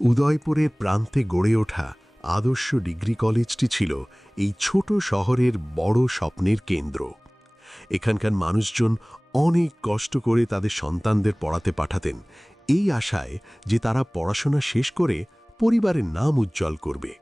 উদয়পুরের প্রান্তে গড়ে ওঠা আদর্শ ডিগ্রি কলেজটি ছিল এই ছোট শহরের বড় স্বপ্নের কেন্দ্র। এখানকার মানুষজন অনেক কষ্ট করে তাদের সন্তানদের পড়াতে পাঠাতেন। এই আশায় যে তারা পড়াশোনা শেষ করে পরিবারের নাম উজ্জ্বল করবে।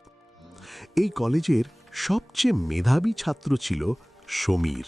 এই কলেজের সবচেয়ে মেধাবী ছাত্র ছিল সমীর।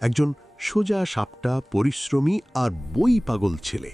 একজন সোজা সাপটা, পরিশ্রমী আর বই পাগল ছেলে।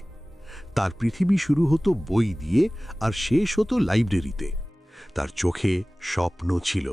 তার পৃথিবী শুরু হতো বই দিয়ে আর শেষ হতো লাইব্রেরিতে। তার চোখে স্বপ্ন ছিল,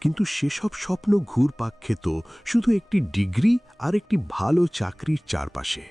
কিন্তু সেসব স্বপ্ন ঘুরপাক খেত শুধু একটি ডিগ্রি আর একটি ভালো চাকরির চারপাশে।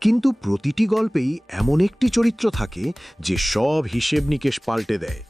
কিন্তু প্রতিটি গল্পেই এমন একটি চরিত্র থাকে যে সব হিসেব নিকেশ পাল্টে দেয়।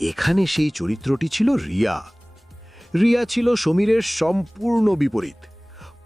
এখানে সেই চরিত্রটি ছিল রিয়া। রিয়া ছিল সমীরের সম্পূর্ণ বিপরীত।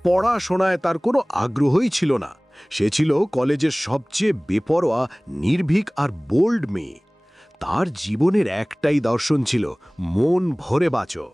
পড়াশোনায় তার কোনো আগ্রহই ছিল না। সে ছিল কলেজের সবচেয়ে বেপরোয়া, নির্ভীক আর বোল্ড মেয়ে। তার জীবনের একটাই দর্শন ছিল মন ভরে বাঁচো।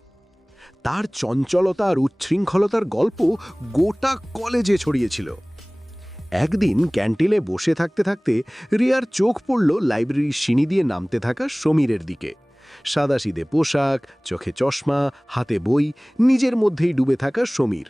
তার চঞ্চলতা আর উচ্ছৃঙ্খলতার গল্প গোটা কলেজে ছড়িয়েছিল। একদিন ক্যান্টিনে বসে থাকতে থাকতে রিয়ার চোখ পড়ল লাইব্রেরির সিঁড়ি দিয়ে নামতে থাকা সমীরের দিকে। সাদাসিদে পোশাক, চোখে চশমা, হাতে বই, নিজের মধ্যেই ডুবে থাকা সমীর।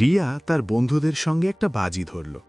রিয়া তার বন্ধুদের সঙ্গে একটা বাজি ধরল।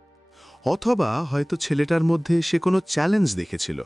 অথবা হয়তো ছেলেটার মধ্যে সে কোনো চ্যালেঞ্জ দেখেছিল।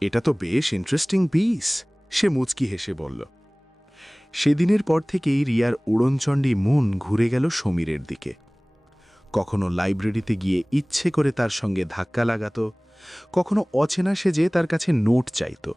এটা তো বেশ ইন্টারেস্টিং পিস সে মুচকি হেসে বলল। সেদিনের পর থেকেই রিয়ার উড়নচণ্ডী মন ঘুরে গেল সমীরের দিকে। কখনো লাইব্রেরিতে গিয়ে ইচ্ছে করে তার সঙ্গে ধাক্কা লাগাত, কখনো অচেনা সেজে তার কাছে নোট চাইত,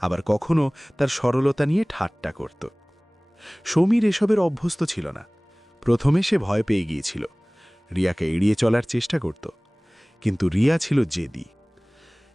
আবার কখনো তার সরলতা নিয়ে ঠাট্টা করত। সমীর এসবের অভ্যস্ত ছিল না। প্রথমে সে ভয় পেয়ে গিয়েছিল। রিয়াকে এড়িয়ে চলার চেষ্টা করত। কিন্তু রিয়া ছিল জেদি।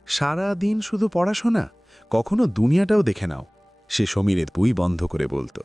সারা দিন শুধু পড়াশোনা, কখনো দুনিয়াটাও দেখে নাও, সে সমীরের বই বন্ধ করে বলতো।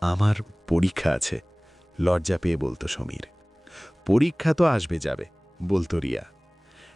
আমার পরীক্ষা আছে, লজ্জা পেয়ে বলতো সমীর। পরীক্ষা তো আসবে যাবে, বলতো রিয়া।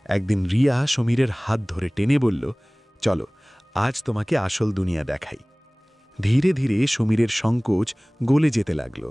একদিন রিয়া সমীরের হাত ধরে টেনে বলল, চলো, আজ তোমাকে আসল দুনিয়া দেখাই। ধীরে ধীরে সমীরের সংকোচ গলে যেতে লাগল।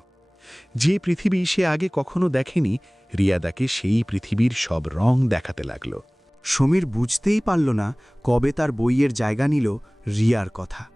যে পৃথিবী সে আগে কখনো দেখেনি, রিয়াদাকে সেই পৃথিবীর সব রং দেখাতে লাগল। সমীর বুঝতেই পারল না কবে তার বইয়ের জায়গা নিল রিয়ার কথা।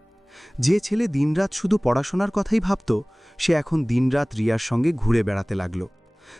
যে ছেলে দিনরাত শুধু পড়াশোনার কথাই ভাবত, সে এখন দিনরাত রিয়ার সঙ্গে ঘুরে বেড়াতে লাগল।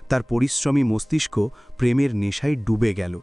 তার পরিশ্রমী মস্তিষ্ক প্রেমের নেশায় ডুবে গেল।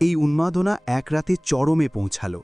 এই উন্মাদনা এক রাতে চরমে পৌঁছাল।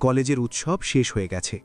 কলেজের উৎসব শেষ হয়ে গেছে।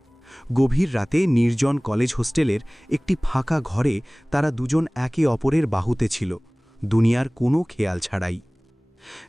গভীর রাতে নির্জন কলেজ হোস্টেলের একটি ফাঁকা ঘরে তারা দুজন একে অপরের বাহুতে ছিল। দুনিয়ার কোনো খেয়াল ছাড়াই।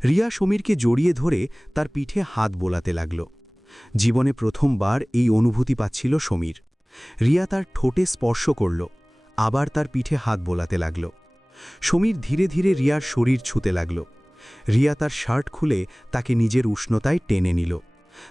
রিয়া সমীরকে জড়িয়ে ধরে তার পিঠে হাত বোলাতে লাগল। জীবনে প্রথমবার এই অনুভূতি পাচ্ছিল সমীর। রিয়া তার ঠোঁটে স্পর্শ করল, আবার তার পিঠে হাত বোলাতে লাগল। সমীর ধীরে ধীরে রিয়ার শরীর ছুতে লাগল। রিয়া তার শার্ট খুলে তাকে নিজের উষ্ণতায় টেনে নিল।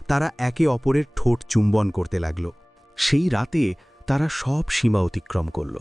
তারা একে অপরের ঠোঁট চুম্বন করতে লাগল। সেই রাতে তারা সব সীমা অতিক্রম করল।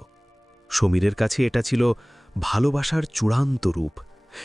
সমীরের কাছে এটা ছিল ভালোবাসার চূড়ান্ত রূপ,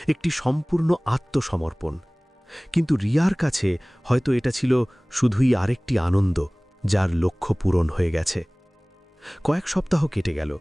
একটি সম্পূর্ণ আত্মসমর্পণ। কিন্তু রিয়ার কাছে হয়তো এটা ছিল শুধুই আরেকটি আনন্দ, যার লক্ষ্য পূরণ হয়ে গেছে। কয়েক সপ্তাহ কেটে গেল।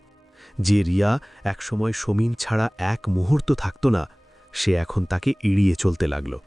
যে রিয়া একসময় সমীন ছাড়া এক মুহূর্ত থাকত না, সে এখন তাকে এড়িয়ে চলতে লাগল।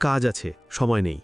কাজ আছে, সময় নেই।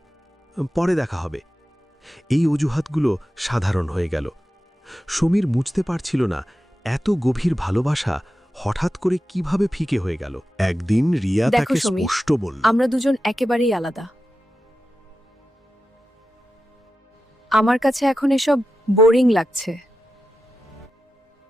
পরে দেখা হবে। এই অজুহাতগুলো সাধারণ হয়ে গেল। সমীর বুঝতে পারছিল না এত গভীর ভালোবাসা হঠাৎ করে কীভাবে ফিকে হয়ে গেল? একদিন রিয়া তাকে স্পষ্ট বলল আমরা দুজন একেবারেই আলাদা। আমার কাছে এখন এসব বোরিং লাগছে।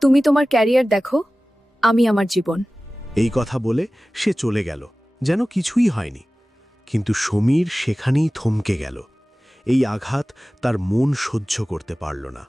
তুমি তোমার ক্যারিয়ার দেখো আমি আমার জীবন। এই কথা বলে সে চলে গেল যেন কিছুই হয়নি। কিন্তু সমীর সেখানেই থমকে গেল। এই আঘাত তার মন সহ্য করতে পারল না।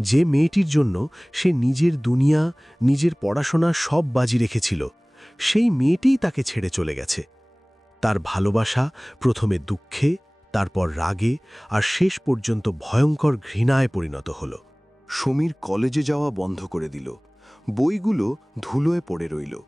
যে মেয়েটির জন্য সে নিজের দুনিয়া, নিজের পড়াশোনা সব বাজি রেখেছিল, সেই মেয়েটিই তাকে ছেড়ে চলে গেছে। তার ভালোবাসা, প্রথমে দুঃখে, তারপর রাগে, আর শেষ পর্যন্ত ভয়ঙ্কর ঘৃণায় পরিণত হল। সমীর কলেজে যাওয়া বন্ধ করে দিল। বইগুলো ধুলোয় পড়ে রইল।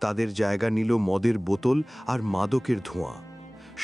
তাদের জায়গা নিল মদের বোতল আর মাদকের ধোঁয়া।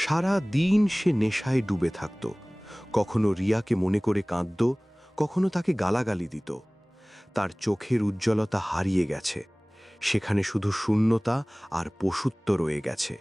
সারা দিন সে নেশায় ডুবে থাকত। কখনো রিয়াকে মনে করে কাঁদত, কখনো তাকে গালাগালি দিত। তার চোখের উজ্জ্বলতা হারিয়ে গেছে। সেখানে শুধু শূন্যতা আর পশুত্ব রয়ে গেছে।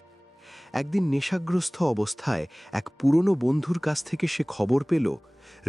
একদিন নেশাগ্রস্ত অবস্থায় এক পুরনো বন্ধুর কাছ থেকে সে খবর পেল,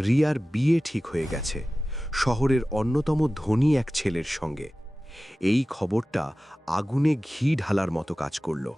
রিয়ার বিয়ে ঠিক হয়ে গেছে, শহরের অন্যতম ধনী এক ছেলের সঙ্গে। এই খবরটা আগুনে ঘি ঢালার মতো কাজ করল।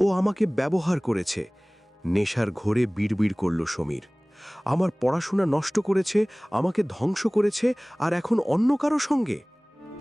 ও আমাকে ব্যবহার করেছে। নেশার ঘোরে বিড়বিড় করল সমীর। আমার পড়াশোনা নষ্ট করেছে, আমাকে ধ্বংস করেছে, আর এখন অন্য কারও সঙ্গে?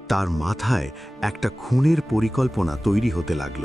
তার মাথায় একটা খুনের পরিকল্পনা তৈরি হতে লাগল।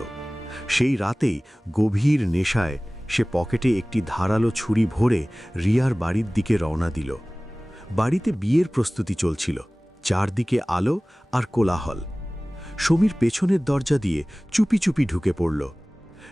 সেই রাতেই গভীর নেশায় সে পকেটে একটি ধারালো ছুরি ভরে রিয়ার বাড়ির দিকে রওনা দিল। বাড়িতে বিয়ের প্রস্তুতি চলছিল, চারদিকে আলো আর কোলাহল। সমীর পেছনের দরজা দিয়ে চুপি চুপি ঢুকে পড়ল।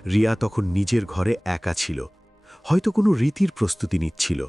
রিয়া তখন নিজের ঘরে একা ছিল। হয়তো কোনো রীতির প্রস্তুতি নিচ্ছিল।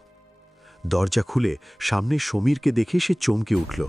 দরজা খুলে সামনে সমীরকে দেখে সে চমকে উঠল।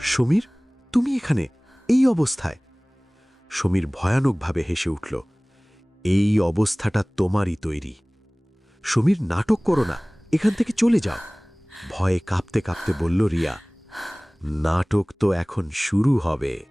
সমীর, তুমি এখানে? এই অবস্থায়। সমীর ভয়ানকভাবে হেসে উঠল, এই অবস্থাটা তোমারই তৈরি। সমীর, নাটক করো না, এখান থেকে চলে যাও। ভয়ে কাঁপতে কাঁপতে বলল রিয়া, নাটক তো এখন শুরু হবে,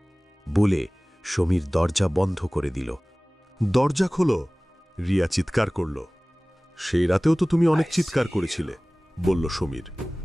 বলে সমীর দরজা বন্ধ করে দিল। দরজা খোলো। রিয়া চিৎকার করল। সেই রাতেও তো তুমি অনেক চিৎকার করেছিলে বলল সমীর।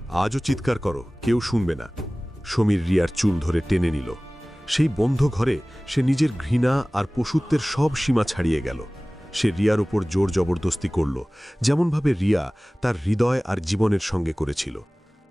আজও চিৎকার করো কেউ শুনবে না। সমীর রিয়ার চুল ধরে টেনে নিল। সেই বন্ধ ঘরে সে নিজের ঘৃণা আর পশুত্বের সব সীমা ছাড়িয়ে গেল। সে রিয়ার ওপর জোর জবরদস্তি করল যেমনভাবে রিয়া তার হৃদয় আর জীবনের সঙ্গে করেছিল।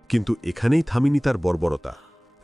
কিন্তু এখানেই থামিনি তার বর্বরতা।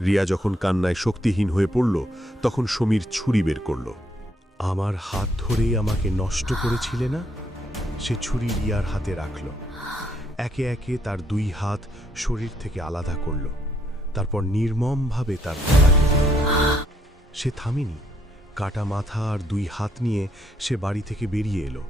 রিয়া যখন কান্নায় শক্তিহীন হয়ে পড়ল তখন সমীর ছুরি বের করল। আমার হাত ধরেই আমাকে নষ্ট করেছিলে না? সে ছুরি রিয়ার হাতে রাখল। একে একে তার দুই হাত শরীর থেকে আলাদা করল। তারপর নির্মমভাবে তার। সে থামেনি। কাটা মাথা আর দুই হাত নিয়ে সে বাড়ি থেকে বেরিয়ে এলো।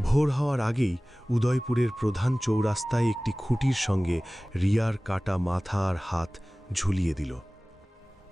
ভোর হওয়ার আগেই উদয়পুরের প্রধান চৌরাস্তায় একটি খুঁটির সঙ্গে রিয়ার কাটা মাথা আর হাত ঝুলিয়ে দিল।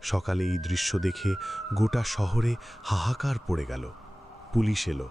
সকালে এই দৃশ্য দেখে গোটা শহরে হাহাকার পড়ে গেল। পুলিশ এলো।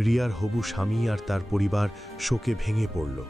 রিয়ার হবু স্বামী আর তার পরিবার শোকে ভেঙে পড়ল।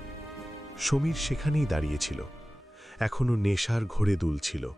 সমীর সেখানেই দাঁড়িয়েছিল। এখনও নেশার ঘোরে দুলছিল।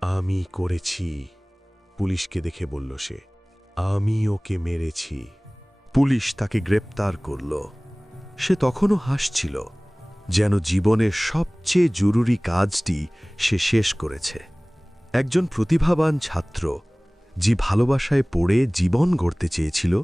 আমি করেছি। পুলিশকে দেখে বলল সে। আমি ওকে মেরেছি। পুলিশ তাকে গ্রেপ্তার করল। সে তখনও হাসছিল, যেন জীবনের সবচেয়ে জরুরি কাজটি সে শেষ করেছে। একজন প্রতিভাবান ছাত্র, যে ভালোবাসায় পড়ে জীবন গড়তে চেয়েছিল,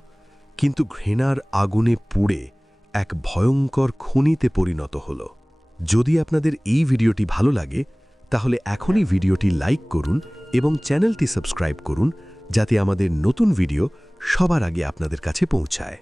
কিন্তু ঘৃণার আগুনে পুড়ে এক ভয়ঙ্কর খুনিতে পরিণত হল। যদি আপনাদের এই ভিডিওটি ভালো লাগে, তাহলে এখনই ভিডিওটি লাইক করুন এবং চ্যানেলটি সাবস্ক্রাইব করুন, যাতে আমাদের নতুন ভিডিও সবার আগে আপনাদের কাছে পৌঁছায়।